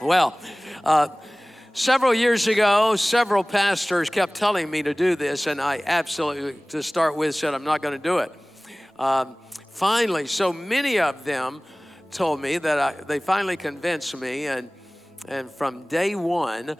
Well, uh, several years ago, several pastors kept telling me to do this, and I absolutely, to start with, said I'm not going to do it. Um, finally, so many of them told me that I, they finally convinced me, and, and from day one,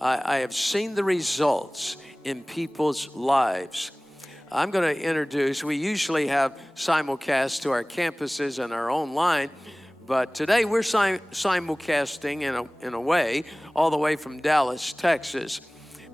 I, I have seen the results in people's lives. I'm going to introduce, we usually have simulcasts to our campuses and our online. But today we're sim- simulcasting in a, in a way, all the way from Dallas, Texas,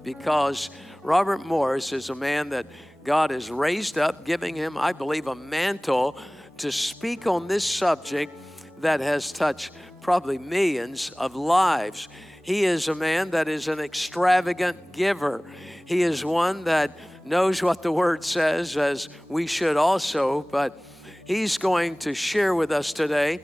because Robert Morris is a man that God has raised up, giving him, I believe, a mantle to speak on this subject that has touched probably millions of lives. He is a man that is an extravagant giver. He is one that knows what the word says, as we should also, but he's going to share with us today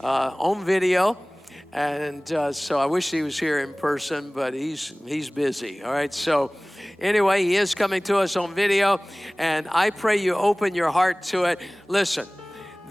uh, on video. And uh, so I wish he was here in person, but he's, he's busy. All right. So, anyway, he is coming to us on video. And I pray you open your heart to it. Listen,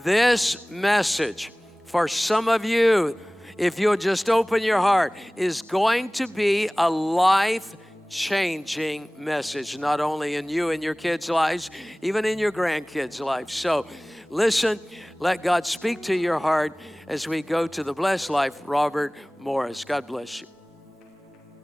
this message for some of you, if you'll just open your heart, is going to be a life changing message, not only in you and your kids' lives, even in your grandkids' lives. So, listen, let God speak to your heart as we go to the Blessed Life, Robert Morris. God bless you.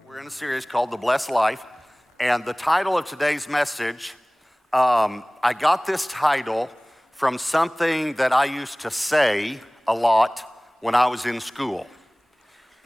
We're in a series called The Blessed Life, and the title of today's message, um, I got this title from something that I used to say a lot when I was in school.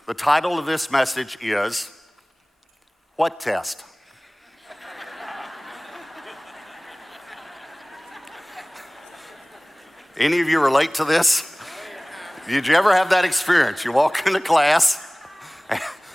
The title of this message is What Test? Any of you relate to this? Did you ever have that experience? You walk into class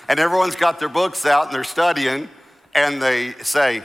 and everyone's got their books out and they're studying and they say,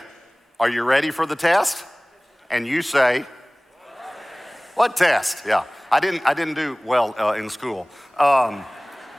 Are you ready for the test? And you say, What test? Yeah, I didn't, I didn't do well uh, in school. Um,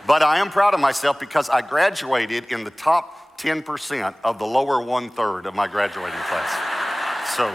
but I am proud of myself because I graduated in the top 10% of the lower one third of my graduating class. So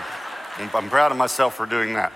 I'm proud of myself for doing that.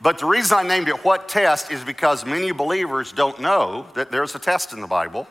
But the reason I named it What Test is because many believers don't know that there's a test in the Bible,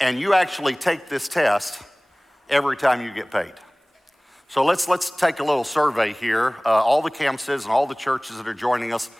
and you actually take this test every time you get paid. So let's, let's take a little survey here. Uh, all the campuses and all the churches that are joining us,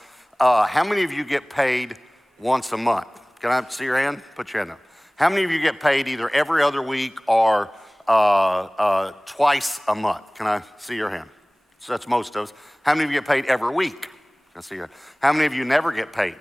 uh, how many of you get paid once a month? Can I see your hand? Put your hand up. How many of you get paid either every other week or uh, uh twice a month? Can I see your hand? So that's most of us. How many of you get paid every week? I see you. How many of you never get paid?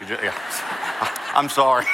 You yeah. I'm sorry.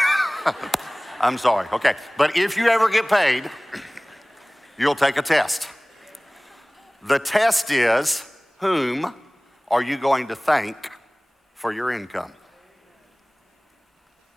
I'm sorry. Okay. But if you ever get paid, you'll take a test. The test is whom are you going to thank for your income?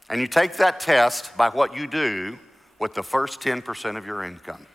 And you take that test by what you do with the first 10% of your income.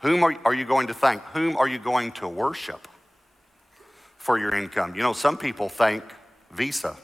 Whom are, are you going to thank? Whom are you going to worship? For your income. You know, some people thank Visa.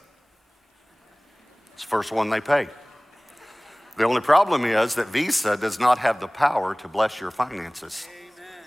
It's the first one they pay. The only problem is that Visa does not have the power to bless your finances, Amen.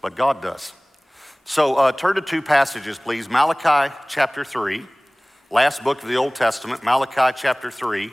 but God does. So uh, turn to two passages, please. Malachi chapter 3, last book of the Old Testament, Malachi chapter 3,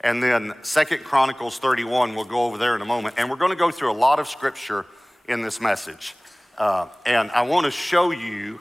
and then Second Chronicles 31. We'll go over there in a moment. And we're going to go through a lot of scripture in this message. Uh, and I want to show you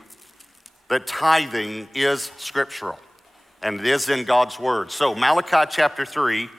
that tithing is scriptural and it is in God's word. So, Malachi chapter 3,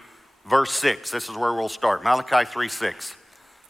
verse 6, this is where we'll start. Malachi 3 6.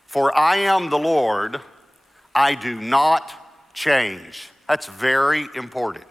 For I am the Lord, I do not change. That's very important.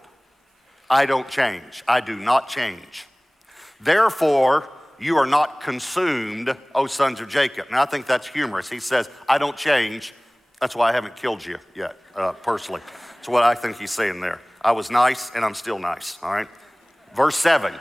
I don't change. I do not change. Therefore, you are not consumed, O sons of Jacob. Now, I think that's humorous. He says, I don't change. That's why I haven't killed you yet, uh, personally. That's what I think he's saying there. I was nice and I'm still nice, all right? Verse 7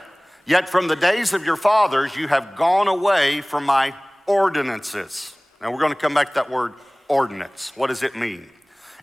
Yet from the days of your fathers you have gone away from my ordinances. Now we're going to come back to that word ordinance. What does it mean?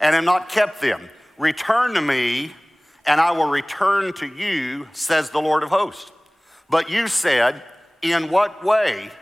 And have not kept them. Return to me, and I will return to you, says the Lord of hosts. But you said, In what way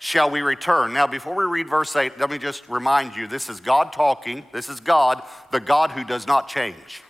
shall we return? Now, before we read verse 8, let me just remind you this is God talking. This is God, the God who does not change.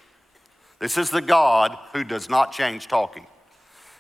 This is the God who does not change talking.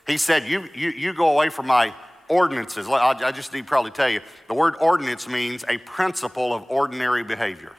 He said, You, you, you go away from my ordinances. I, I just need probably tell you the word ordinance means a principle of ordinary behavior.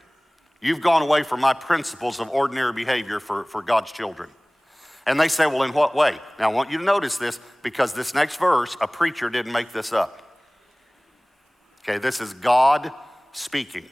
You've gone away from my principles of ordinary behavior for, for God's children. And they say, Well, in what way? Now, I want you to notice this because this next verse, a preacher didn't make this up. Okay, this is God speaking.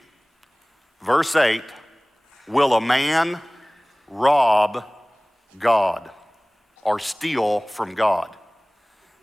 Verse 8 Will a man rob God or steal from God?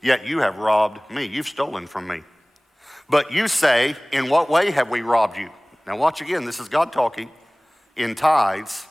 Yet you have robbed me. You've stolen from me. But you say, In what way have we robbed you? Now, watch again. This is God talking in tithes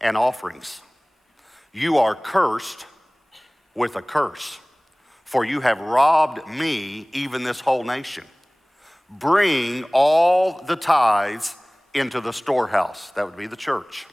and offerings. You are cursed with a curse, for you have robbed me, even this whole nation. Bring all the tithes into the storehouse, that would be the church,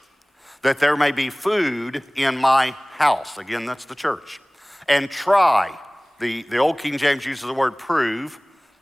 that there may be food in my house. Again, that's the church. And try, the, the Old King James uses the word prove,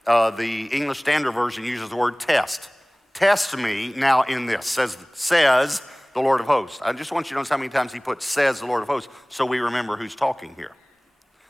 uh, the English Standard Version uses the word test. Test me now in this, says, says the Lord of hosts. I just want you to notice how many times he puts says the Lord of hosts so we remember who's talking here.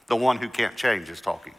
The one who can't change is talking.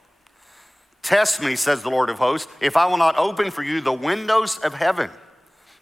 Test me, says the Lord of hosts, if I will not open for you the windows of heaven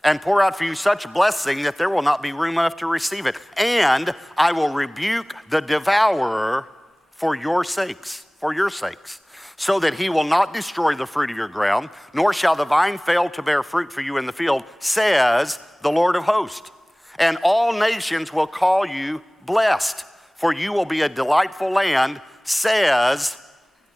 and pour out for you such blessing that there will not be room enough to receive it. And I will rebuke the devourer for your sakes, for your sakes, so that he will not destroy the fruit of your ground, nor shall the vine fail to bear fruit for you in the field, says the Lord of hosts. And all nations will call you blessed, for you will be a delightful land, says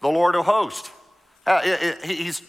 the Lord of hosts. Uh,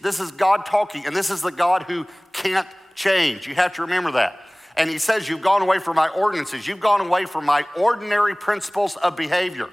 this is God talking, and this is the God who can't change. You have to remember that. And he says, You've gone away from my ordinances, you've gone away from my ordinary principles of behavior.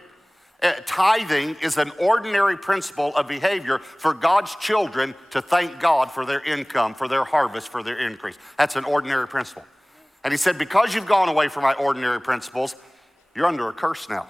Uh, tithing is an ordinary principle of behavior for God's children to thank God for their income, for their harvest, for their increase. That's an ordinary principle. And he said, Because you've gone away from my ordinary principles, you're under a curse now.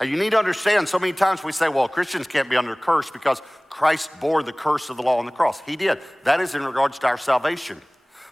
You need to understand so many times we say, well, Christians can't be under curse because Christ bore the curse of the law on the cross. He did. That is in regards to our salvation.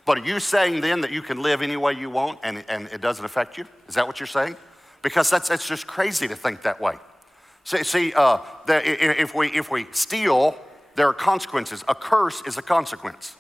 But are you saying then that you can live any way you want and, and it doesn't affect you? Is that what you're saying? Because that's, that's just crazy to think that way. See, see uh, the, if, we, if we steal, there are consequences. A curse is a consequence.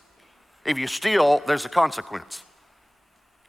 If you steal, there's a consequence.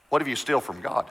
What if you steal from God?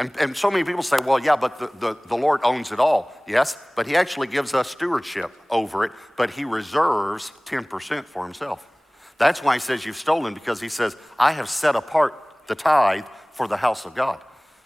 And, and so many people say, well, yeah, but the, the, the Lord owns it all. Yes, but He actually gives us stewardship over it, but He reserves 10% for Himself. That's why He says you've stolen, because He says, I have set apart the tithe for the house of God.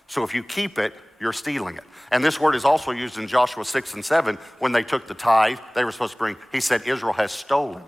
So if you keep it, you're stealing it. And this word is also used in Joshua 6 and 7 when they took the tithe they were supposed to bring. He said, Israel has stolen.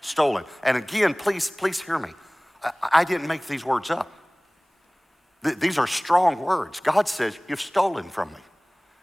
Stolen. And again, please, please hear me. I, I didn't make these words up. Th- these are strong words. God says, You've stolen from me.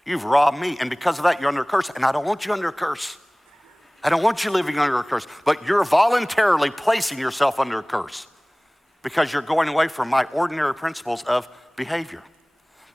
You've robbed me. And because of that, you're under a curse. And I don't want you under a curse. I don't want you living under a curse. But you're voluntarily placing yourself under a curse because you're going away from my ordinary principles of behavior.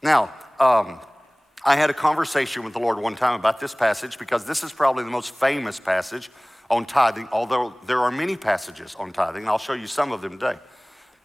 Now, um, I had a conversation with the Lord one time about this passage because this is probably the most famous passage on tithing, although there are many passages on tithing, and I'll show you some of them today.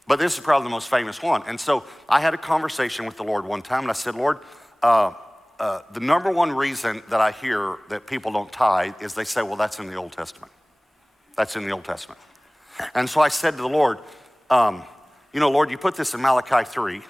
But this is probably the most famous one. And so I had a conversation with the Lord one time, and I said, Lord, uh, uh, the number one reason that I hear that people don't tithe is they say, well, that's in the Old Testament. That's in the Old Testament. And so I said to the Lord, um, you know, Lord, you put this in Malachi 3,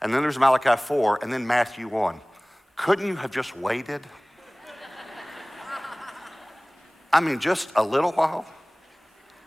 and then there's Malachi 4, and then Matthew 1. Couldn't you have just waited? I mean, just a little while?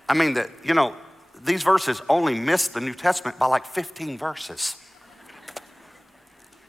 I mean, that, you know, these verses only miss the New Testament by like 15 verses.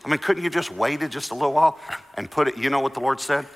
I mean, couldn't you just waited just a little while and put it, you know what the Lord said?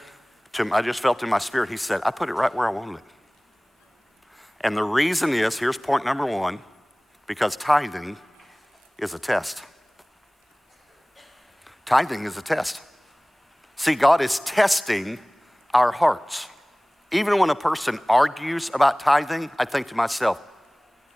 To him, I just felt in my spirit, He said, I put it right where I wanted it. And the reason is here's point number one because tithing is a test. Tithing is a test. See, God is testing our hearts. Even when a person argues about tithing, I think to myself,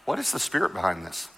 what is the spirit behind this?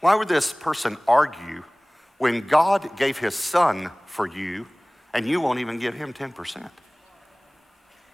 Why would this person argue when God gave his son for you and you won't even give him 10%?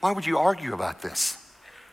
Why would you argue about this?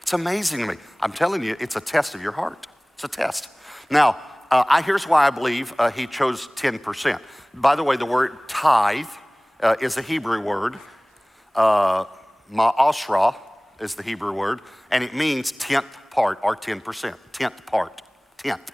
It's amazing to me. I'm telling you, it's a test of your heart. It's a test. Now, uh, I, here's why I believe uh, he chose 10%. By the way, the word tithe uh, is a Hebrew word. uh, ma'asra is the Hebrew word, and it means tenth part or 10%. Tenth part. Tenth.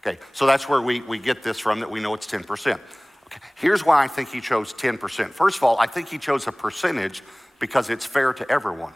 Okay, so that's where we, we get this from that we know it's 10%. Okay, here's why I think he chose 10%. First of all, I think he chose a percentage because it's fair to everyone.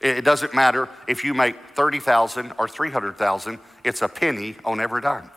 It doesn't matter if you make 30,000 or 300,000, it's a penny on every dime.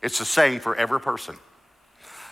It's the same for every person.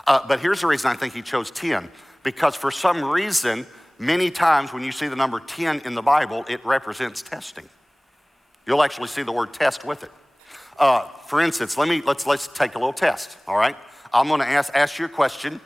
Uh, but here's the reason I think he chose 10 because for some reason, many times when you see the number 10 in the Bible, it represents testing. You'll actually see the word test with it. Uh, for instance, let me, let's, let's take a little test, all right? I'm gonna ask, ask you a question,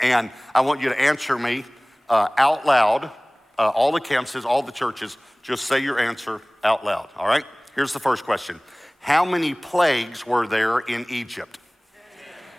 and I want you to answer me uh, out loud. Uh, all the campuses, all the churches, just say your answer out loud, all right? Here's the first question How many plagues were there in Egypt?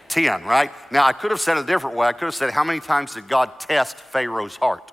10, right? Now, I could have said it a different way. I could have said, How many times did God test Pharaoh's heart?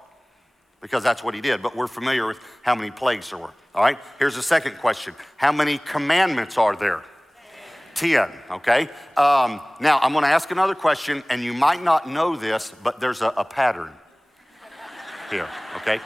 Because that's what he did, but we're familiar with how many plagues there were. All right, here's the second question How many commandments are there? 10, okay? Um, now, I'm gonna ask another question, and you might not know this, but there's a, a pattern here, okay?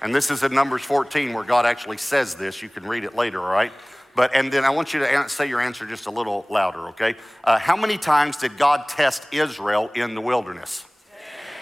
And this is in Numbers 14 where God actually says this. You can read it later, all right? But, and then I want you to say your answer just a little louder, okay? Uh, how many times did God test Israel in the wilderness?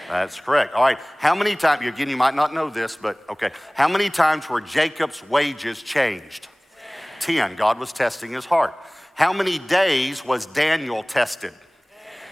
That's correct. All right. How many times, again, you might not know this, but okay. How many times were Jacob's wages changed? Ten. God was testing his heart. How many days was Daniel tested?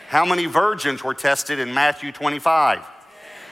How many virgins were tested in Matthew 25?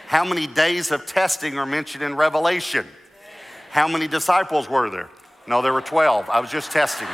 How many days of testing are mentioned in Revelation? How many disciples were there? No, there were 12. I was just testing you.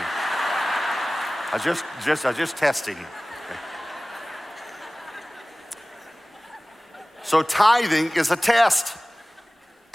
I just, just, I was just testing you. So tithing is a test.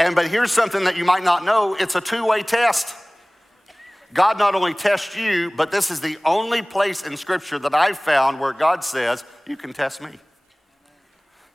And but here's something that you might not know, it's a two-way test. God not only tests you, but this is the only place in scripture that I've found where God says, you can test me.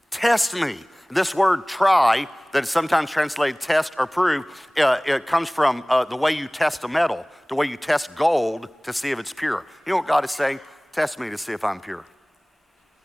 Test me. This word try, that is sometimes translated test or prove, uh, it comes from uh, the way you test a metal, the way you test gold to see if it's pure. You know what God is saying? Test me to see if I'm pure.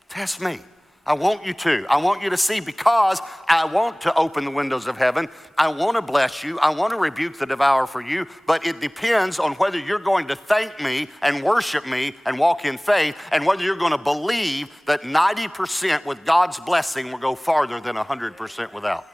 Test me. I want you to. I want you to see because I want to open the windows of heaven. I want to bless you. I want to rebuke the devourer for you. But it depends on whether you're going to thank me and worship me and walk in faith and whether you're going to believe that 90% with God's blessing will go farther than 100% without.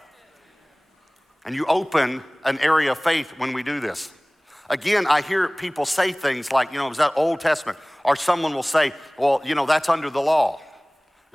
And you open an area of faith when we do this. Again, I hear people say things like, you know, is that Old Testament? Or someone will say, well, you know, that's under the law.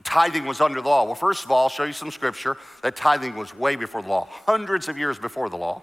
Tithing was under the law. Well, first of all, I'll show you some scripture that tithing was way before the law, hundreds of years before the law,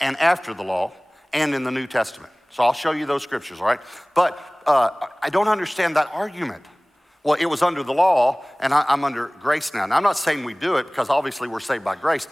and after the law, and in the New Testament. So I'll show you those scriptures, all right? But uh, I don't understand that argument. Well, it was under the law, and I, am under grace now. Now, I'm not saying we do it because obviously we're saved by grace,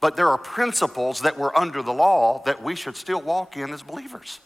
but there are principles that were under the law that we should still walk in as believers.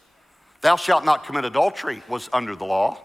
Thou shalt not commit adultery was under the law.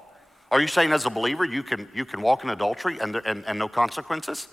Are you saying as a believer you can, you can walk in adultery and, and, and no consequences?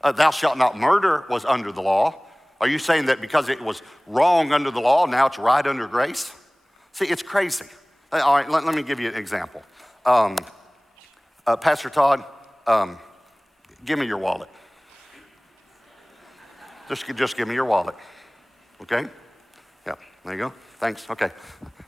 Uh, thou shalt not murder was under the law. Are you saying that because it was wrong under the law, now it's right under grace? See, it's crazy. Uh, all right, let, let me give you an example. Um, uh, Pastor Todd, um, give me your wallet. Just, just give me your wallet. Okay? Yeah, there you go. Thanks. Okay.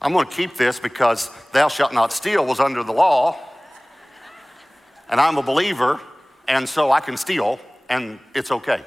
I'm going to keep this because thou shalt not steal was under the law. And I'm a believer, and so I can steal, and it's okay.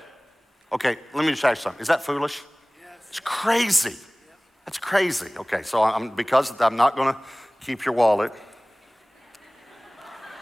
Okay, let me just ask you something. Is that foolish? Yes. It's crazy. Yep. That's crazy. Okay, so I'm, because I'm not going to keep your wallet,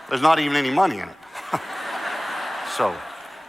there's not even any money in it. so, all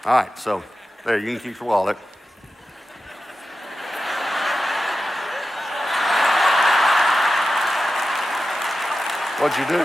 right, so there, you can keep your wallet. What'd you do?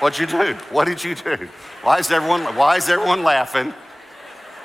What'd you do? What did you do? Why is everyone, why is everyone laughing?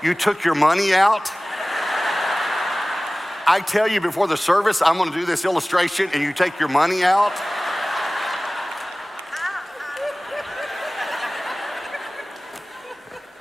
You took your money out? I tell you before the service, I'm going to do this illustration and you take your money out?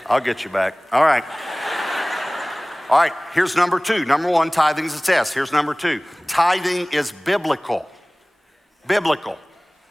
I'll get you back. All right. All right, here's number two. Number one, tithing is a test. Here's number two tithing is biblical biblical.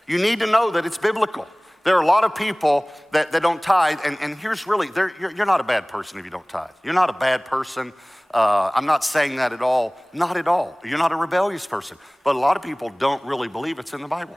You need to know that it's biblical. There are a lot of people that, that don't tithe, and, and here's really, you're, you're not a bad person if you don't tithe. You're not a bad person. Uh, I'm not saying that at all. Not at all. You're not a rebellious person. But a lot of people don't really believe it's in the Bible.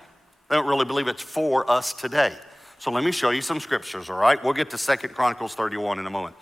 They don't really believe it's for us today. So let me show you some scriptures, all right? We'll get to Second Chronicles 31 in a moment.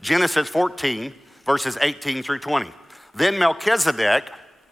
Genesis 14, verses 18 through 20. Then Melchizedek,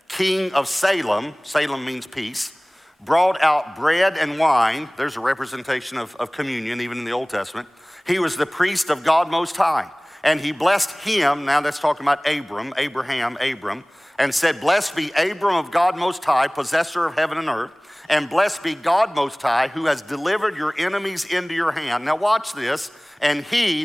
king of Salem, Salem means peace, brought out bread and wine. There's a representation of, of communion, even in the Old Testament. He was the priest of God Most High. And he blessed him, now that's talking about Abram, Abraham, Abram, and said, Blessed be Abram of God Most High, possessor of heaven and earth, and blessed be God Most High, who has delivered your enemies into your hand. Now watch this. And he,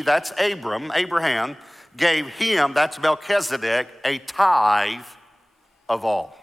that's Abram, Abraham, gave him, that's Melchizedek, a tithe of all.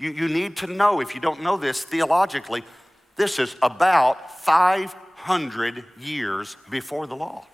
You, you need to know, if you don't know this theologically, this is about 500 years before the law.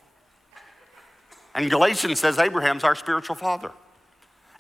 And Galatians says Abraham's our spiritual father.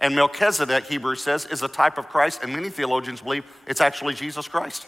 And Melchizedek, Hebrews says, is a type of Christ, and many theologians believe it's actually Jesus Christ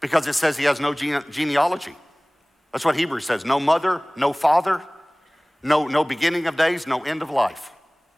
because it says he has no gene- genealogy. That's what Hebrews says no mother, no father, no, no beginning of days, no end of life.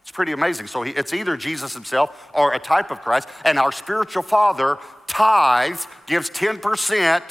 It's pretty amazing. So he, it's either Jesus himself or a type of Christ. And our spiritual father tithes, gives 10%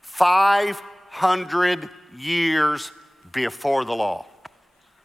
500 years before the law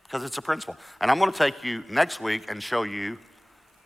because it's a principle. And I'm going to take you next week and show you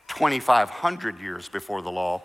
2,500 years before the law,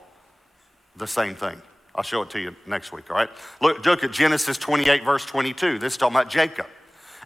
the same thing. I'll show it to you next week, all right? Look, look at Genesis 28, verse 22. This is talking about Jacob.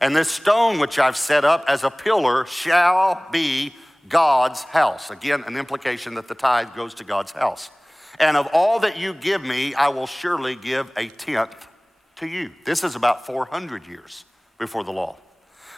And this stone which I've set up as a pillar shall be God's house. Again, an implication that the tithe goes to God's house. And of all that you give me, I will surely give a tenth to you. This is about 400 years before the law.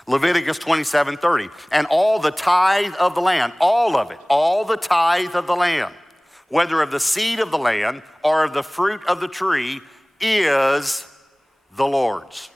Leviticus 27 30. And all the tithe of the land, all of it, all the tithe of the land, whether of the seed of the land or of the fruit of the tree, is the Lord's.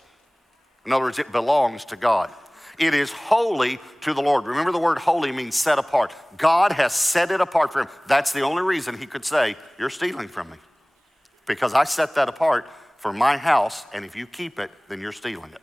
In other words, it belongs to God. It is holy to the Lord. Remember, the word holy means set apart. God has set it apart for him. That's the only reason he could say, You're stealing from me. Because I set that apart for my house, and if you keep it, then you're stealing it.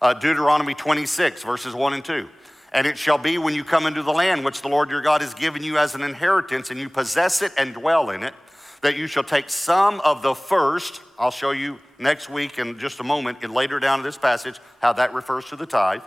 Uh, Deuteronomy 26, verses 1 and 2. And it shall be when you come into the land which the Lord your God has given you as an inheritance, and you possess it and dwell in it, that you shall take some of the first. I'll show you next week in just a moment, and later down in this passage, how that refers to the tithe.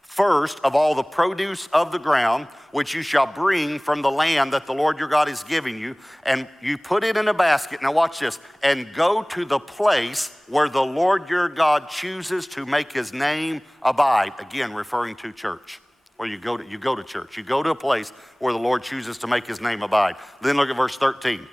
First of all the produce of the ground, which you shall bring from the land that the Lord your God is giving you, and you put it in a basket. Now, watch this and go to the place where the Lord your God chooses to make his name abide. Again, referring to church. Where you go to, you go to church. You go to a place where the Lord chooses to make his name abide. Then look at verse 13.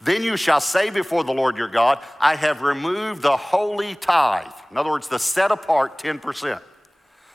Then you shall say before the Lord your God, I have removed the holy tithe. In other words, the set apart 10%.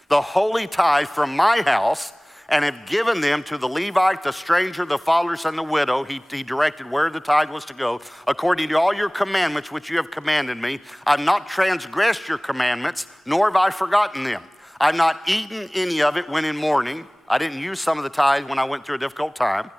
The holy tithe from my house and have given them to the Levite, the stranger, the fatherless, and the widow. He, he directed where the tithe was to go, according to all your commandments which you have commanded me. I've not transgressed your commandments, nor have I forgotten them. I've not eaten any of it when in mourning. I didn't use some of the tithe when I went through a difficult time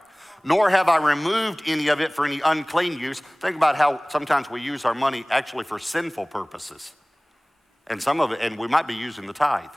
nor have I removed any of it for any unclean use. Think about how sometimes we use our money actually for sinful purposes. And some of it, and we might be using the tithe.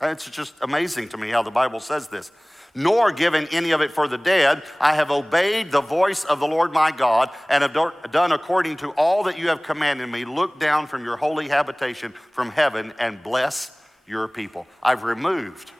It's just amazing to me how the Bible says this. Nor given any of it for the dead. I have obeyed the voice of the Lord my God and have done according to all that you have commanded me. Look down from your holy habitation from heaven and bless your people. I've removed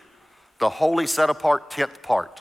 the holy set apart tenth part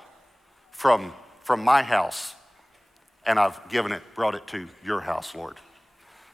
from from my house, and I've given it, brought it to your house, Lord.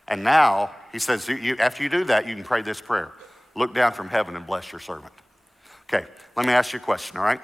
And now, he says, you, after you do that, you can pray this prayer Look down from heaven and bless your servant. Okay, let me ask you a question, all right?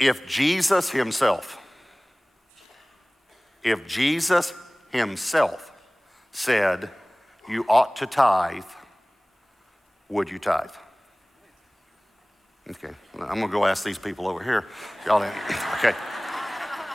If Jesus himself, if Jesus himself said, You ought to tithe, would you tithe? Okay, I'm gonna go ask these people over here. Y'all in? Okay.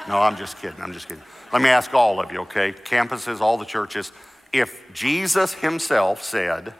No, I'm just kidding. I'm just kidding. Let me ask all of you, okay? Campuses, all the churches. If Jesus himself said,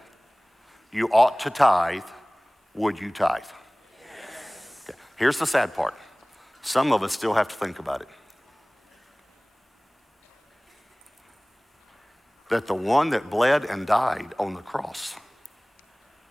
you ought to tithe, would you tithe? Yes. Okay. Here's the sad part some of us still have to think about it. that the one that bled and died on the cross,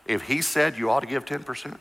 if he said you ought to give 10%,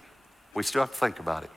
we still have to think about it.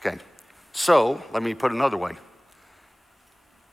Okay, so let me put another way.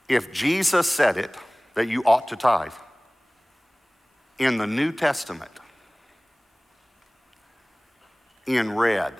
If Jesus said it, that you ought to tithe, in the New Testament, in red,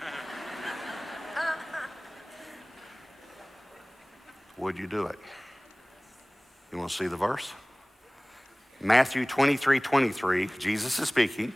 would you do it? You want to see the verse? Matthew 23 23, Jesus is speaking.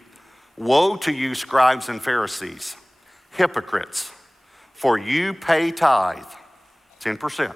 Woe to you, scribes and Pharisees, hypocrites, for you pay tithe, 10%,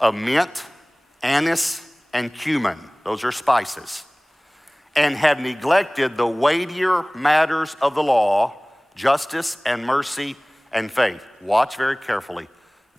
of mint, anise, and cumin. Those are spices. And have neglected the weightier matters of the law, justice and mercy and faith. Watch very carefully.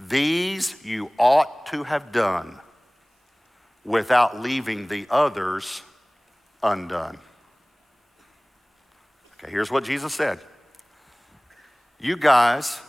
These you ought to have done without leaving the others undone. Okay, here's what Jesus said You guys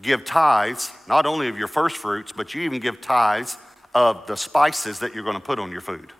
give tithes, not only of your first fruits, but you even give tithes of the spices that you're going to put on your food.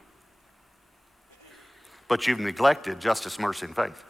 But you've neglected justice, mercy, and faith.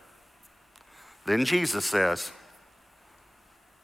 Then Jesus says,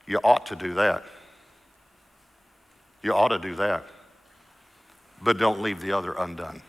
You ought to do that. You ought to do that but don't leave the other undone.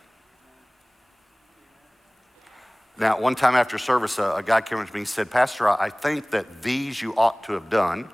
Now, one time after service, a, a guy came up to me and said, Pastor, I think that these you ought to have done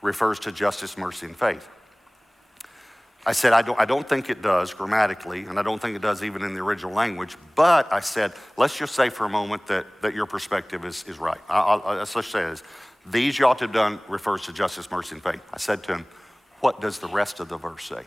refers to justice, mercy, and faith. I said, I don't, I don't think it does grammatically, and I don't think it does even in the original language, but I said, let's just say for a moment that, that your perspective is, is right. I, I, let's just say this. These you ought to have done refers to justice, mercy, and faith. I said to him, what does the rest of the verse say?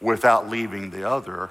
without leaving the other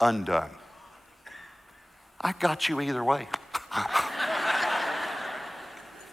undone. I got you either way.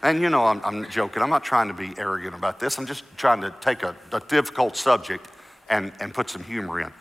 and you know, I'm, I'm, joking. I'm not trying to be arrogant about this. I'm just trying to take a, a difficult subject and, and put some humor in.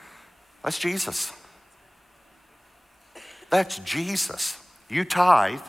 That's Jesus. That's Jesus. You tithe,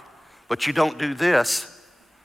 but you don't do this.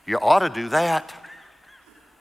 You ought to do that,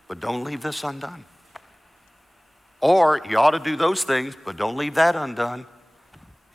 but don't leave this undone. Or you ought to do those things, but don't leave that undone.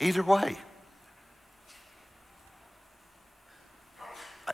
Either way. I,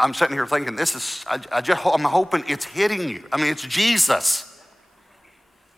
I'm sitting here thinking, this is, I, I just, I'm hoping it's hitting you. I mean, it's Jesus.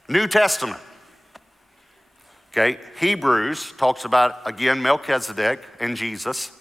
New Testament. Okay, Hebrews talks about, again, Melchizedek and Jesus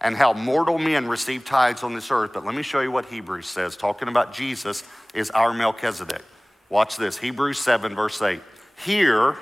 and how mortal men receive tithes on this earth. But let me show you what Hebrews says. Talking about Jesus is our Melchizedek. Watch this Hebrews 7, verse 8. Here,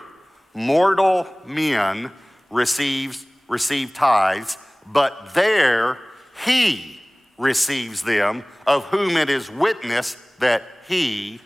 mortal men receives, receive tithes, but there he receives them, of whom it is witness that he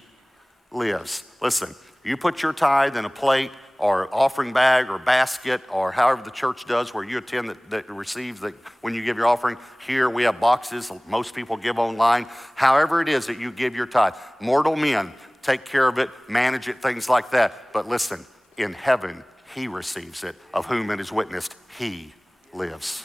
lives. Listen, you put your tithe in a plate or offering bag or basket or however the church does where you attend that, that receives that when you give your offering here we have boxes most people give online however it is that you give your tithe mortal men take care of it, manage it, things like that. But listen, in heaven, he receives it, of whom it is witnessed, he lives.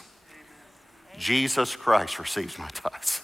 Jesus Christ receives my tithes.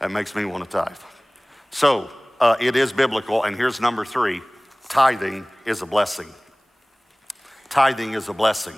That makes me want to tithe. So uh, it is biblical, and here's number three tithing is a blessing. Tithing is a blessing.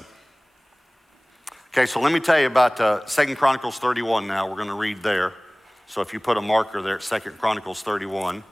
Okay, so let me tell you about uh, Second Chronicles 31 now. We're going to read there. So if you put a marker there at Second Chronicles 31.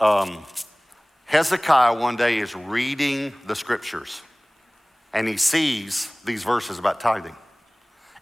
Um, Hezekiah one day is reading the scriptures and he sees these verses about tithing.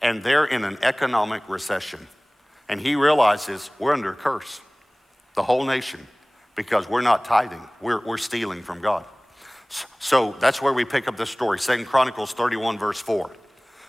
And they're in an economic recession. And he realizes we're under a curse, the whole nation, because we're not tithing, we're, we're stealing from God. So that's where we pick up this story. Second Chronicles 31, verse 4.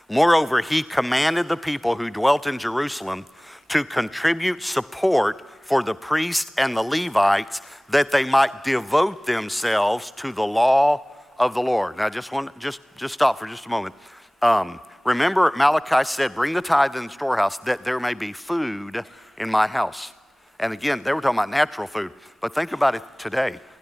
Moreover, he commanded the people who dwelt in Jerusalem to contribute support for the priests and the Levites that they might devote themselves to the law of the Lord. Now, just one, just just stop for just a moment. Um, remember, Malachi said, "Bring the tithe in the storehouse, that there may be food in my house." And again, they were talking about natural food, but think about it today: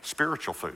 spiritual food.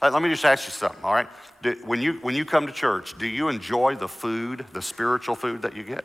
Let me just ask you something. All right, do, when you when you come to church, do you enjoy the food, the spiritual food that you get?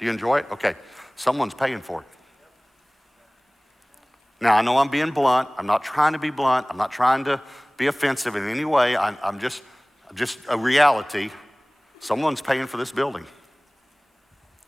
Do you enjoy it? Okay, someone's paying for it. Now, I know I'm being blunt. I'm not trying to be blunt. I'm not trying to be offensive in any way. I'm, I'm just, just a reality. Someone's paying for this building.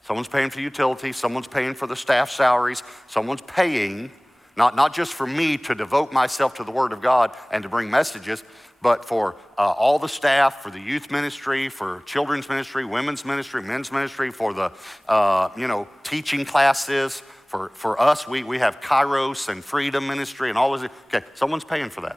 Someone's paying for utilities. Someone's paying for the staff salaries. Someone's paying, not, not just for me to devote myself to the Word of God and to bring messages, but for uh, all the staff, for the youth ministry, for children's ministry, women's ministry, men's ministry, for the, uh, you know, teaching classes. For, for us, we, we have Kairos and Freedom Ministry and all it. Okay, someone's paying for that.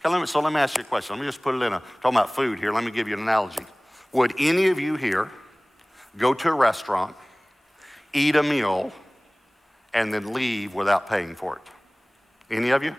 Okay, let me, so let me ask you a question. Let me just put it in a, talking about food here, let me give you an analogy. Would any of you here go to a restaurant, eat a meal, and then leave without paying for it? Any of you?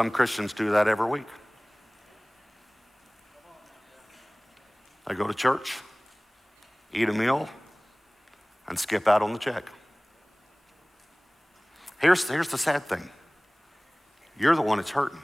Some Christians do that every week. They go to church, eat a meal, and skip out on the check. Here's, here's the sad thing you're the one that's hurting.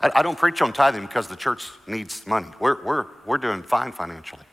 I, I don't preach on tithing because the church needs money. We're, we're, we're doing fine financially.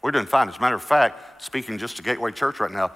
We're doing fine. As a matter of fact, speaking just to Gateway Church right now,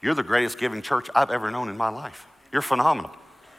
you're the greatest giving church I've ever known in my life. You're phenomenal.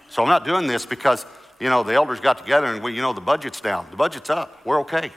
So I'm not doing this because, you know, the elders got together and we, you know, the budget's down. The budget's up. We're okay.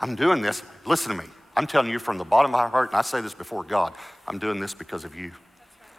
I'm doing this. Listen to me. I'm telling you from the bottom of my heart, and I say this before God, I'm doing this because of you.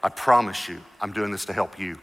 I promise you, I'm doing this to help you.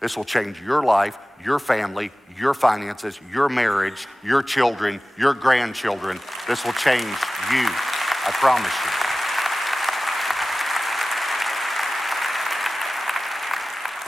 This will change your life, your family, your finances, your marriage, your children, your grandchildren. This will change you. I promise you.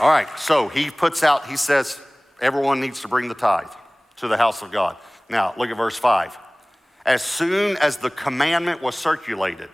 All right, so he puts out, he says, everyone needs to bring the tithe to the house of God. Now, look at verse 5. As soon as the commandment was circulated,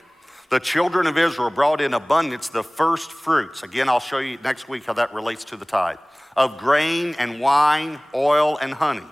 the children of Israel brought in abundance the first fruits. Again, I'll show you next week how that relates to the tithe of grain and wine, oil and honey,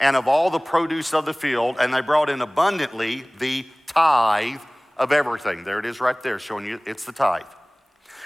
and of all the produce of the field, and they brought in abundantly the tithe of everything. There it is right there, showing you it's the tithe.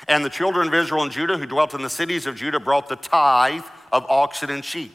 And the children of Israel and Judah who dwelt in the cities of Judah brought the tithe of oxen and sheep.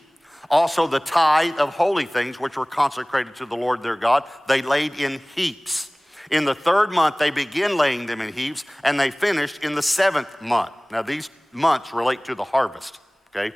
Also, the tithe of holy things which were consecrated to the Lord their God, they laid in heaps. In the third month, they began laying them in heaps, and they finished in the seventh month. Now, these months relate to the harvest, okay?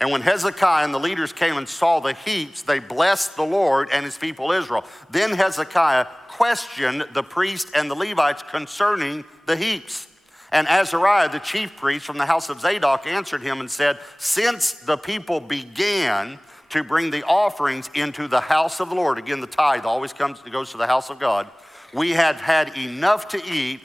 And when Hezekiah and the leaders came and saw the heaps, they blessed the Lord and his people Israel. Then Hezekiah questioned the priest and the Levites concerning the heaps. And Azariah, the chief priest from the house of Zadok, answered him and said, Since the people began to bring the offerings into the house of the Lord, again, the tithe always comes, goes to the house of God, we have had enough to eat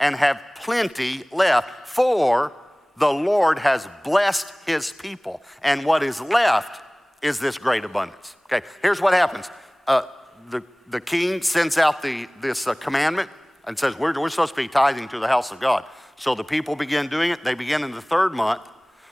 and have plenty left, for the Lord has blessed his people. And what is left is this great abundance. Okay, here's what happens uh, the, the king sends out the, this uh, commandment and says, we're, we're supposed to be tithing to the house of God. So the people begin doing it. They begin in the third month,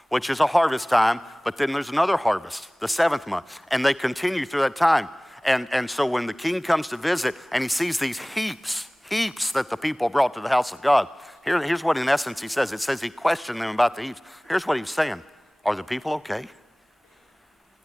which is a harvest time, but then there's another harvest, the seventh month. And they continue through that time. And, and so when the king comes to visit and he sees these heaps, heaps that the people brought to the house of God, here, here's what in essence he says. It says he questioned them about the heaps. Here's what he's saying Are the people okay?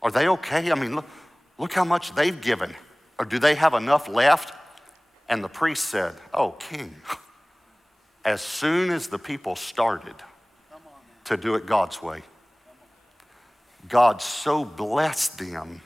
Are they okay? I mean, look, look how much they've given. Or do they have enough left? And the priest said, Oh, king as soon as the people started to do it God's way, God so blessed them.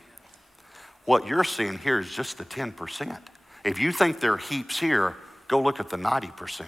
What you're seeing here is just the 10%. If you think there are heaps here, go look at the 90%.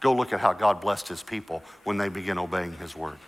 Go look at how God blessed his people when they begin obeying his word.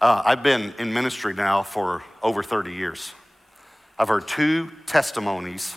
Uh, I've been in ministry now for over 30 years. I've heard two testimonies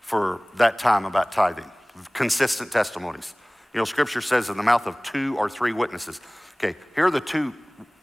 for that time about tithing consistent testimonies. You know, scripture says in the mouth of two or three witnesses. Okay, here are the two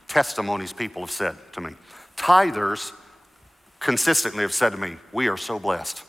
testimonies people have said to me. Tithers consistently have said to me, We are so blessed.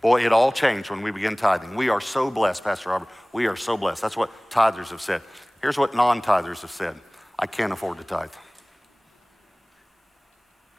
Boy, it all changed when we began tithing. We are so blessed, Pastor Robert. We are so blessed. That's what tithers have said. Here's what non tithers have said I can't afford to tithe.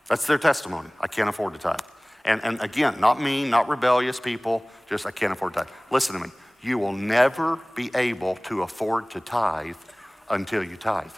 That's their testimony. I can't afford to tithe. And, and again, not mean, not rebellious people, just I can't afford to tithe. Listen to me. You will never be able to afford to tithe until you tithe.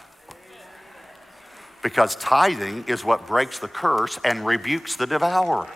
Because tithing is what breaks the curse and rebukes the devourer.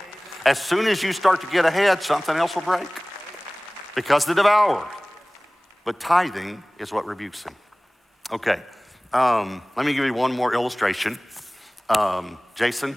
As soon as you start to get ahead, something else will break. Because the devourer. But tithing is what rebukes him. Okay, um, let me give you one more illustration. Um, Jason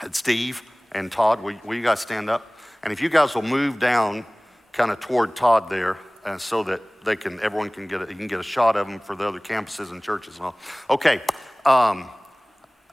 and Steve and Todd, will, will you guys stand up? And if you guys will move down kind of toward Todd there, uh, so that they can, everyone can get a, you can get a shot of them for the other campuses and churches and all. Okay, um,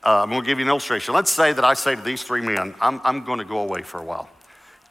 uh, I'm going to give you an illustration. Let's say that I say to these three men, I'm, I'm going to go away for a while.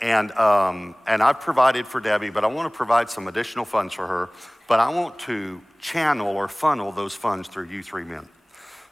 And, um, and I've provided for Debbie, but I want to provide some additional funds for her. But I want to channel or funnel those funds through you three men.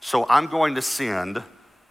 So I'm going to send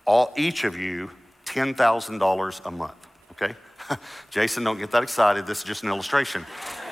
all, each of you $10,000 a month, okay? Jason, don't get that excited. This is just an illustration.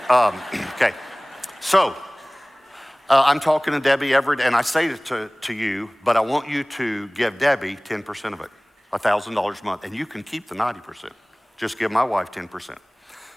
Um, okay, so uh, I'm talking to Debbie Everett, and I say it to, to you, but I want you to give Debbie 10% of it, $1,000 a month, and you can keep the 90%. Just give my wife 10%.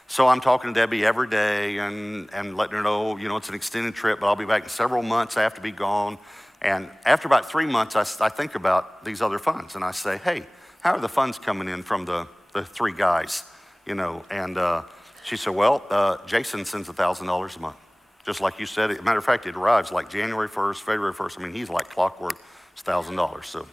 So I'm talking to Debbie every day and, and letting her know, you know, it's an extended trip, but I'll be back in several months. I have to be gone. And after about three months, I, I think about these other funds, and I say, hey, how are the funds coming in from the, the three guys? You know, and uh, she said, Well, uh, Jason sends $1,000 a month. Just like you said. Matter of fact, it arrives like January 1st, February 1st. I mean, he's like clockwork. It's $1,000. So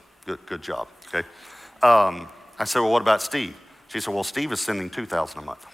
good, good job. Okay. Um, I said, Well, what about Steve? She said, Well, Steve is sending 2000 a month.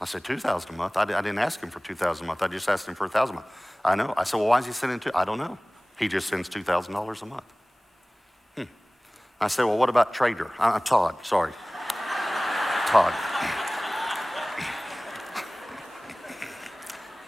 I said, 2000 a month? I, I didn't ask him for 2000 a month. I just asked him for 1000 a month. I know. I said, Well, why is he sending two? I don't know. He just sends $2,000 a month. I said, Well, what about Trader? Uh, Todd, sorry. Todd.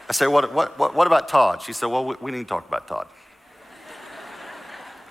I said, what, what, what, what, about Todd? She said, Well, we, we, need to talk about Todd.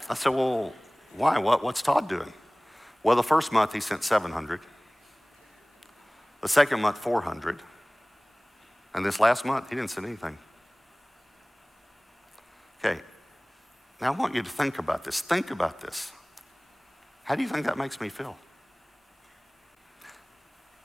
I said, Well, why? What, what's Todd doing? Well, the first month he sent 700. The second month, 400. And this last month, he didn't send anything. Okay. Now I want you to think about this. Think about this. How do you think that makes me feel?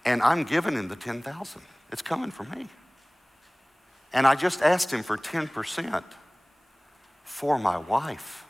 And I'm giving him the 10,000. It's coming from me. And I just asked him for 10% for my wife.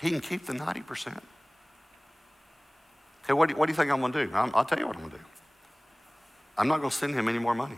He can keep the 90%. Okay, what do, you, what do you think I'm going to do? i will tell you what I'm going to do. I'm not going to send him any more money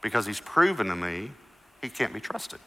because he's proven to me he can't be trusted.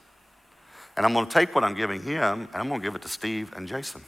And I'm going to take what I'm giving him and I'm going to give it to Steve and Jason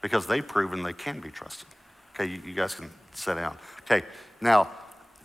because they've proven they can be trusted. Okay, you, you guys can sit down. Okay, now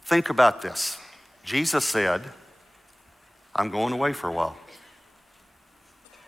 think about this. Jesus said, I'm going away for a while.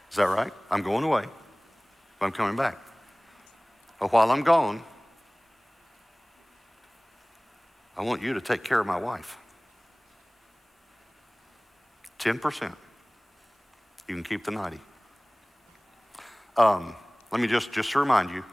Is that right? I'm going away, but I'm coming back. But while I'm gone, I want you to take care of my wife. 10%. You can keep the 90. Um, let me just, just to remind you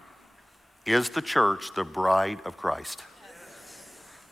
is the church the bride of Christ?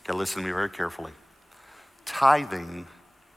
Okay, listen to me very carefully. Tithing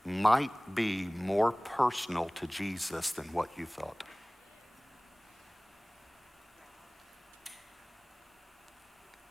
might be more personal to Jesus than what you thought.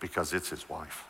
Because it's his wife.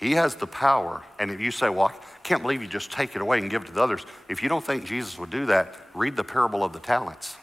He has the power. And if you say, Well, I can't believe you just take it away and give it to the others, if you don't think Jesus would do that, read the parable of the talents.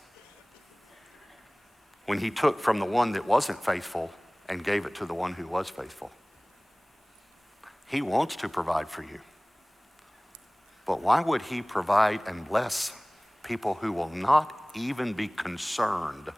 When he took from the one that wasn't faithful and gave it to the one who was faithful. He wants to provide for you. But why would he provide and bless people who will not even be concerned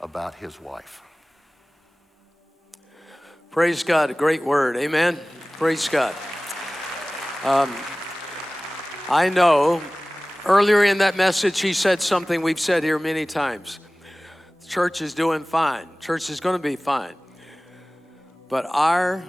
about his wife? Praise God, a great word. Amen. Praise God. Um, I know earlier in that message, he said something we've said here many times. Church is doing fine, church is going to be fine. But our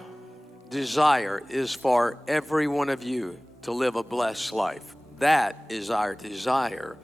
desire is for every one of you to live a blessed life. That is our desire.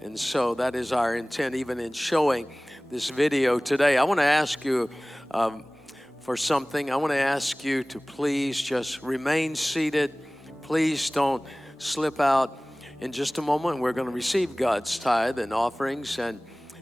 And so that is our intent, even in showing this video today. I want to ask you. Um, for something, I want to ask you to please just remain seated. Please don't slip out. In just a moment, we're going to receive God's tithe and offerings, and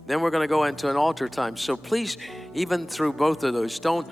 then we're going to go into an altar time. So please, even through both of those, don't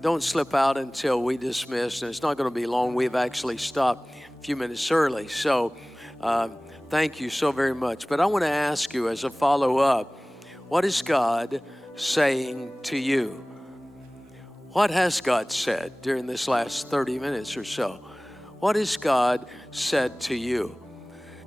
don't slip out until we dismiss. And it's not going to be long. We've actually stopped a few minutes early. So uh, thank you so very much. But I want to ask you as a follow up what is God saying to you? What has God said during this last 30 minutes or so? What has God said to you?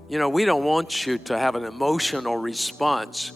You know, we don't want you to have an emotional response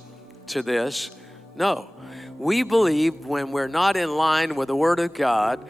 to this. No. We believe when we're not in line with the Word of God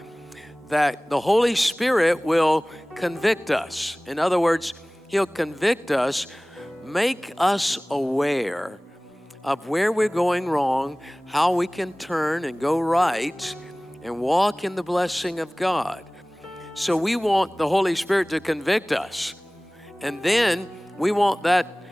that the Holy Spirit will convict us. In other words, He'll convict us, make us aware of where we're going wrong, how we can turn and go right, and walk in the blessing of God. So we want the Holy Spirit to convict us. And then we want that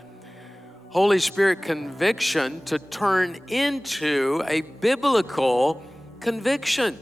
Holy Spirit conviction to turn into a biblical conviction.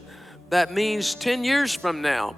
That means 10 years from now,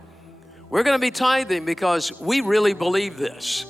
we're going to be tithing because we really believe this.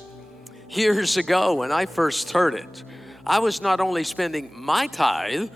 Years ago, when I first heard it, I was not only spending my tithe,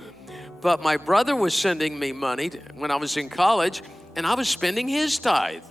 but my brother was sending me money when I was in college, and I was spending his tithe.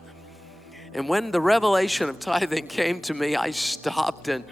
And when the revelation of tithing came to me, I stopped and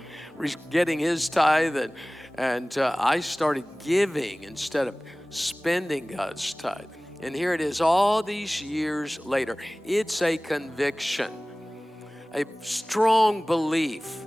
getting his tithe, and, and uh, I started giving instead of spending God's tithe. And here it is, all these years later. It's a conviction, a strong belief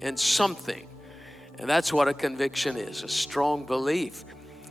in something. And that's what a conviction is a strong belief.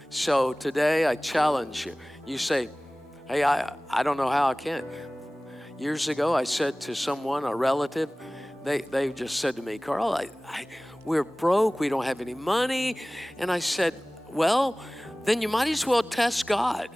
So today I challenge you. You say, Hey, I, I don't know how I can. Years ago, I said to someone, a relative, they, they just said to me, Carl, I, I, we're broke, we don't have any money. And I said, Well, then you might as well test God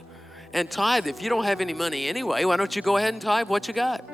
and tithe. If you don't have any money anyway, why don't you go ahead and tithe what you got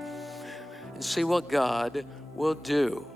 and see what God will do?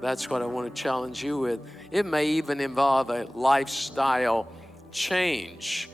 That's what I want to challenge you with. It may even involve a lifestyle change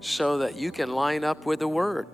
so that you can line up with the Word.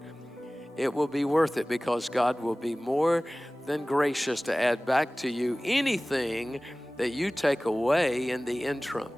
It will be worth it because God will be more than gracious to add back to you anything that you take away in the interim.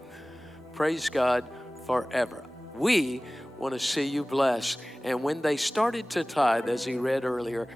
Praise God forever. We want to see you blessed. And when they started to tithe, as he read earlier,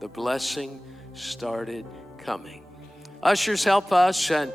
the blessing started coming. Ushers, help us. And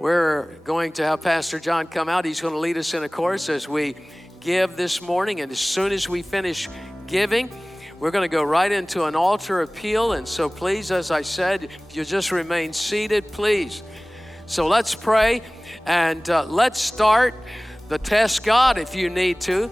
we're going to have Pastor John come out. He's going to lead us in a chorus as we give this morning. And as soon as we finish giving, we're going to go right into an altar appeal. And so, please, as I said, if you just remain seated, please. So, let's pray and uh, let's start the test God if you need to.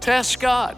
Test God.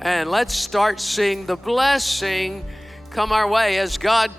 And let's start seeing the blessing come our way as God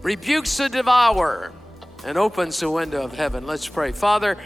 rebukes the devourer and opens the window of heaven. Let's pray. Father,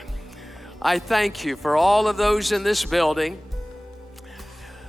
I thank you for all of those in this building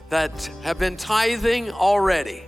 that have been tithing already.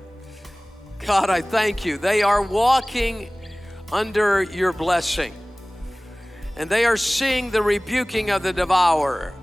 God, I thank you. They are walking under your blessing, and they are seeing the rebuking of the devourer.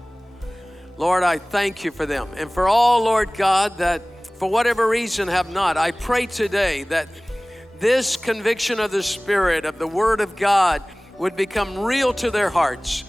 Lord, I thank you for them. And for all, Lord God, that for whatever reason have not, I pray today that this conviction of the Spirit, of the Word of God, would become real to their hearts.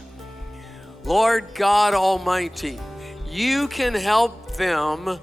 Lord God Almighty, you can help them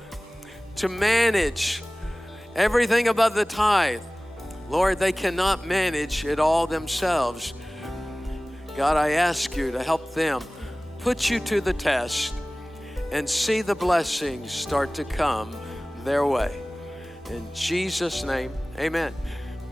to manage everything above the tithe. Lord, they cannot manage it all themselves. God, I ask you to help them put you to the test and see the blessings start to come their way. In Jesus' name, amen.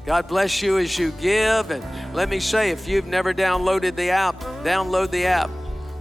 God bless you as you give. And let me say, if you've never downloaded the app, download the app.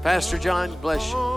Pastor John, bless you.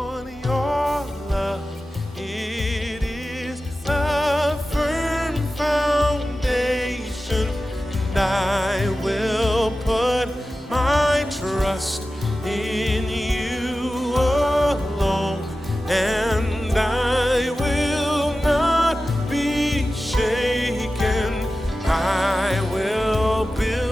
I will put my trust in you alone, and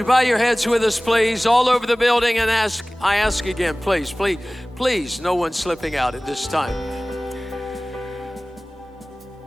you bow your heads with us, please, all over the building and ask, I ask again, please, please, please, no one slipping out at this time.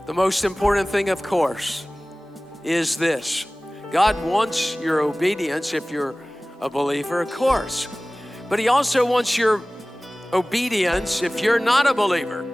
The most important thing, of course, is this God wants your obedience if you're a believer, of course, but He also wants your obedience if you're not a believer.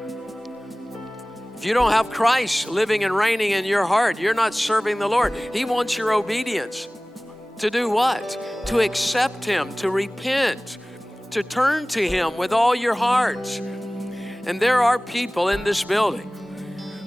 If you don't have Christ living and reigning in your heart, you're not serving the Lord. He wants your obedience. To do what? To accept Him, to repent, to turn to Him with all your heart. And there are people in this building.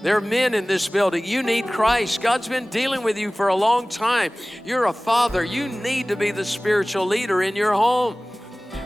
There are men in this building. You need Christ. God's been dealing with you for a long time. You're a father. You need to be the spiritual leader in your home.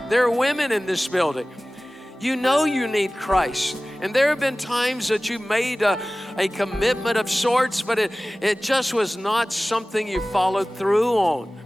There are women in this building. You know you need Christ. And there have been times that you made a, a commitment of sorts, but it, it just was not something you followed through on.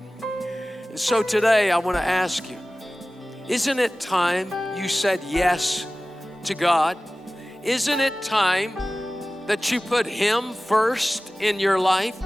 And so today I want to ask you isn't it time you said yes to God? Isn't it time that you put Him first in your life?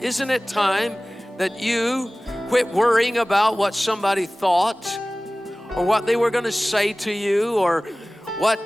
Isn't it time that you quit worrying about what somebody thought or what they were going to say to you or what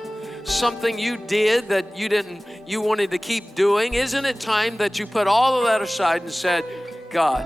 something you did that you didn't you wanted to keep doing isn't it time that you put all of that aside and said god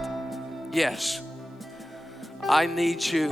yes i need you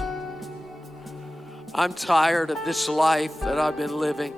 i'm tired of this life that i've been living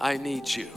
i need you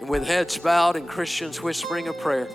and with heads bowed and christians whispering a prayer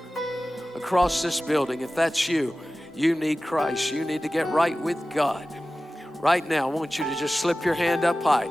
across this building if that's you you need christ you need to get right with god right now i want you to just slip your hand up high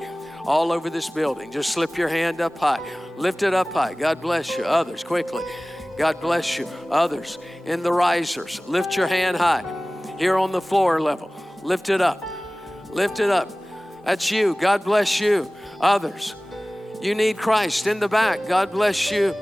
all over this building. Just slip your hand up high. Lift it up high. God bless you. Others, quickly. God bless you. Others in the risers. Lift your hand high. Here on the floor level. Lift it up. Lift it up. That's you. God bless you. Others. You need Christ in the back. God bless you.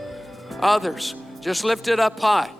Others. Just lift it up high.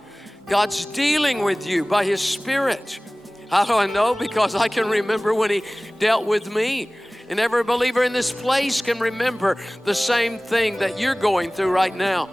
God's dealing with you by His Spirit. How do I know? Because I can remember when He dealt with me. And every believer in this place can remember the same thing that you're going through right now.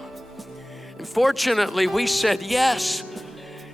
And fortunately, we said yes.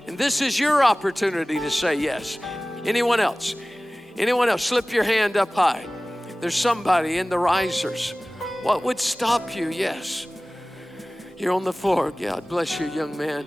And this is your opportunity to say yes. Anyone else? Anyone else? Slip your hand up high. There's somebody in the risers. What would stop you? Yes. You're on the floor. God bless you, young man.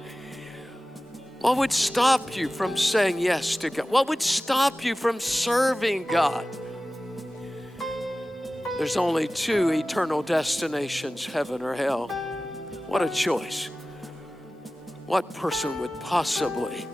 What would stop you from saying yes to God? What would stop you from serving God? There's only two eternal destinations heaven or hell. What a choice. What person would possibly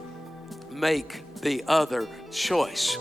make the other choice?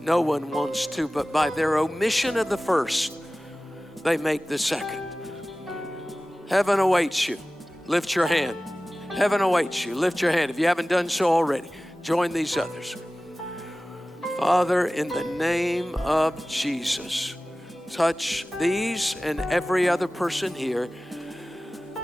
No one wants to, but by their omission of the first, they make the second. Heaven awaits you. Lift your hand. Heaven awaits you. Lift your hand. If you haven't done so already, join these others. Father, in the name of Jesus touch these and every other person here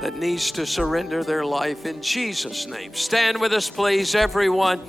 that needs to surrender their life in Jesus' name. Stand with us, please, everyone.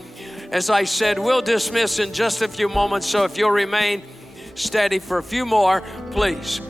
As I said, we'll dismiss in just a few moments, so if you'll remain steady for a few more, please.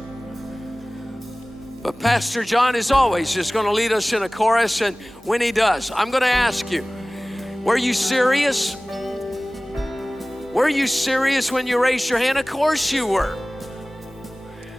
But Pastor John, is always, just going to lead us in a chorus, and when he does, I'm going to ask you were you serious? Were you serious when you raised your hand? Of course you were.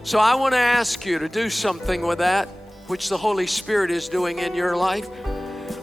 So I want to ask you to do something with that, which the Holy Spirit is doing in your life.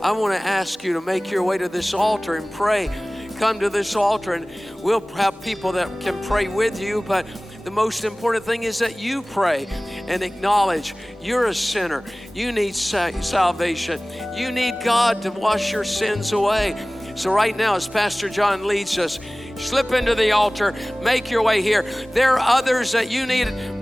I want to ask you to make your way to this altar and pray. Come to this altar, and we'll have people that can pray with you, but the most important thing is that you pray and acknowledge you're a sinner. You need salvation. You need God to wash your sins away. So, right now, as Pastor John leads us, slip into the altar, make your way here. There are others that you need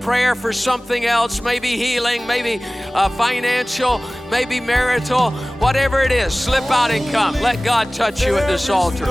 prayer for something else, maybe healing, maybe uh, financial, maybe marital, whatever it is. Slip out and come. Let God touch you at this altar.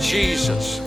Jesus.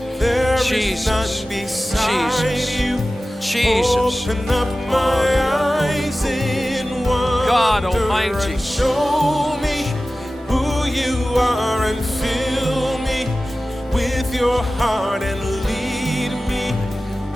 Jesus. Jesus. Jesus. God Almighty. Show me who you are and your heart and lead me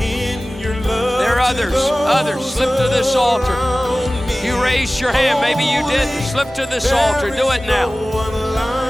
in your love. There are others, others. Slip to this altar. You raised your hand. Maybe you didn't. Slip to this altar. Do it now.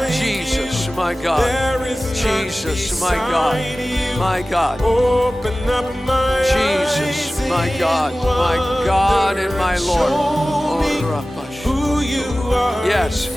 Jesus. my God. Jesus, my God. My God. Open up my Jesus, my God, my God and my. Lord. Oh, Rapash. who you are. Yes,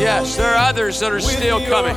yes, there are others that are still coming.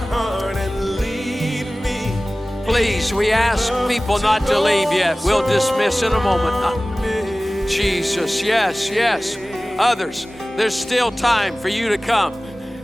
Please, we ask people not to leave yet. We'll dismiss in a moment. Uh, Jesus, yes, yes. Others, there's still time for you to come.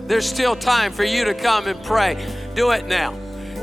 There's still time for you to come and pray. Do it now.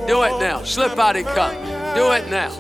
Do it now. Slip out and come. Do it now.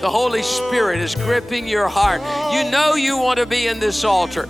The Holy Spirit is gripping your heart. You know you want to be in this altar.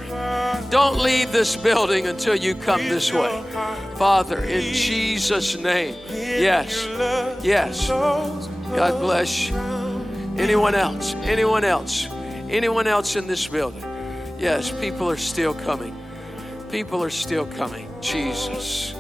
Don't leave this building until you come this way. Father, in Jesus' name. Yes. Yes. God bless. Anyone else? Anyone else? Anyone else in this building? Yes, people are still coming. People are still coming. Jesus.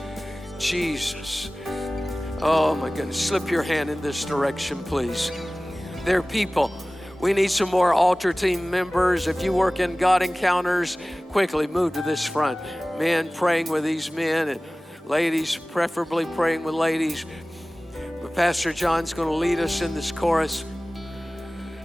Jesus. Oh my goodness. Slip your hand in this direction, please. There are people. We need some more altar team members. If you work in God encounters, quickly move to this front. Men praying with these men and ladies, preferably praying with ladies. Pastor John's going to lead us in this chorus.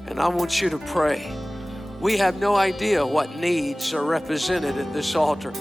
And I want you to pray. We have no idea what needs are represented at this altar.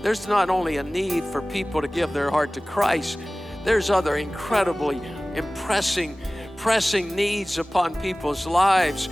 There's not only a need for people to give their heart to Christ, there's other incredibly impressing, pressing needs upon people's lives.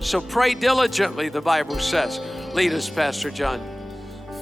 So pray diligently, the Bible says. Lead us, Pastor John.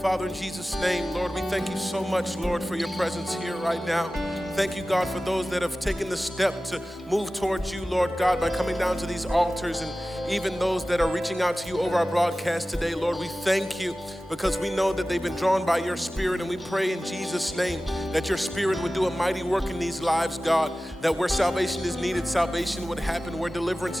Father, in Jesus' name, Lord, we thank you so much, Lord, for your presence here right now. Thank you, God, for those that have taken the step to move towards you, Lord God, by coming down to these altars and even those that are reaching out to you over our broadcast today, Lord. We thank you because we know that they've been drawn by your spirit, and we pray in Jesus' name that your spirit would do a mighty work in these lives, God. That where salvation is needed, salvation would happen. Where deliverance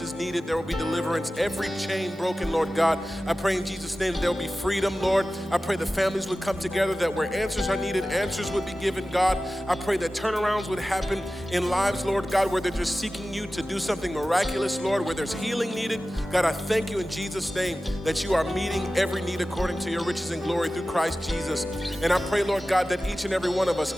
is needed, there will be deliverance. Every chain broken, Lord God. I pray in Jesus' name there will be freedom, Lord. I pray the families would come together, that where answers are needed, answers would be given, God. I pray that turnarounds would happen in lives, Lord God, where they're just seeking you to do something miraculous, Lord, where there's healing needed. God, I thank you in Jesus' name that you are meeting every need according to your riches and glory through Christ Jesus. And I pray, Lord God, that each and every one of us,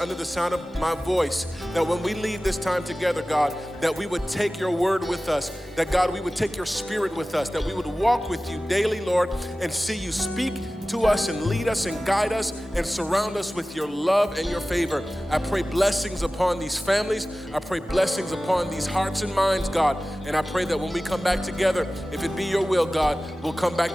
under the sound of my voice, that when we leave this time together, God, that we would take your word with us, that God, we would take your spirit with us, that we would walk with you daily, Lord, and see you speak to us and lead us and guide us and surround us with your love and your favor. I pray blessings upon these families. I pray blessings upon these hearts and minds, God. And I pray that when we come back together, if it be your will, God, we'll come back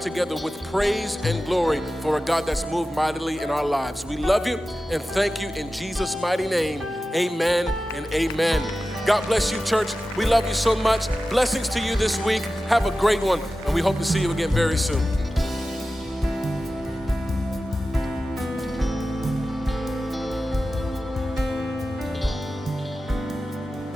together with praise and glory for a God that's moved mightily in our lives. We love you and thank you in Jesus' mighty name. Amen and amen. God bless you, church. We love you so much. Blessings to you this week. Have a great one, and we hope to see you again very soon.